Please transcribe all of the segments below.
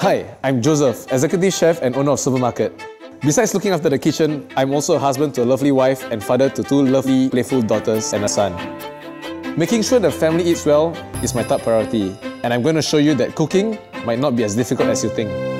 Hi, I'm Joseph, executive chef and owner of SPRMRKT. Besides looking after the kitchen, I'm also a husband to a lovely wife and father to two lovely, playful daughters and a son. Making sure the family eats well is my top priority, and I'm going to show you that cooking might not be as difficult as you think.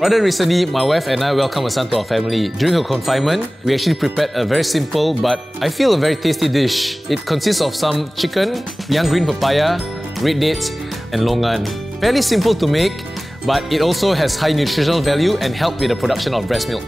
Rather recently, my wife and I welcomed a son to our family. During her confinement, we actually prepared a very simple but I feel a very tasty dish. It consists of some chicken, young green papaya, red dates, and longan. Fairly simple to make, but it also has high nutritional value and help with the production of breast milk.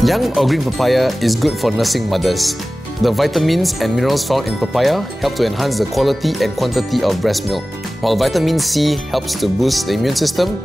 Young or green papaya is good for nursing mothers. The vitamins and minerals found in papaya help to enhance the quality and quantity of breast milk while vitamin C helps to boost the immune system.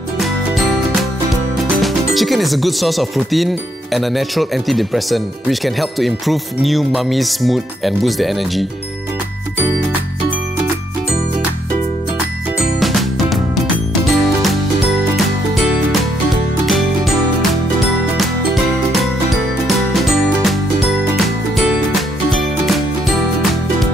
Chicken is a good source of protein and a natural antidepressant which can help to improve new mummy's mood and boost their energy.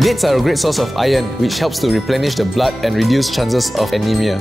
Dates are a great source of iron, which helps to replenish the blood and reduce chances of anemia.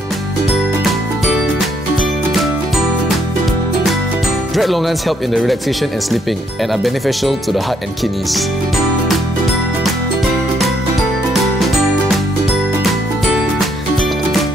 Dried longans help in the relaxation and sleeping and are beneficial to the heart and kidneys.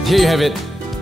Here you have it,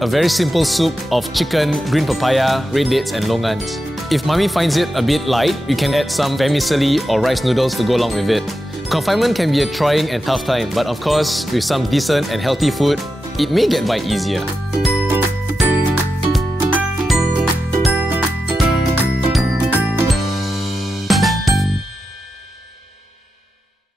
a very simple soup of chicken, green papaya, red dates and longans. If mommy finds it a bit light, you can add some vermicelli or rice noodles to go along with it. Confinement can be a trying and tough time, but of course, with some decent and healthy food, it may get by easier.